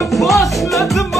Boss, let the boss.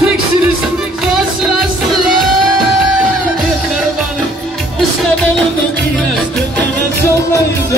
Teksiniz kasrastı Yeter bana İstemelen de biraz Dönene çalmayız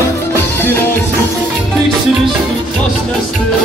Biraz Teksiniz kasrastı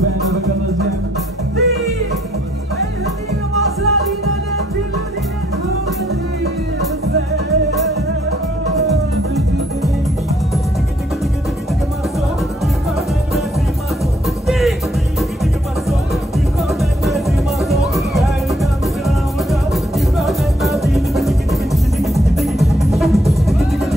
band, another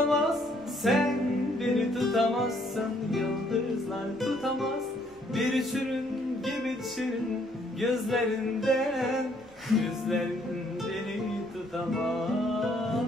tutamaz. Sen beni tutamazsın Yıldızlar tutamaz. Bir çürün gibi çürün Gözlerinden. Gözlerin beni tutamaz.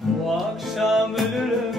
Bu akşam ölürüm.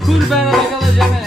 Kurwa, nalegale ziemię.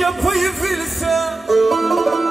yapayı bilsem.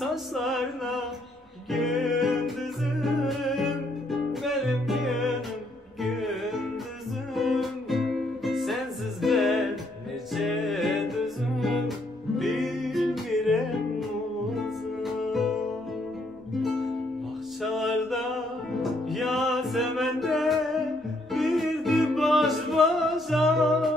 saçlarına gel.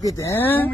Bakit eh?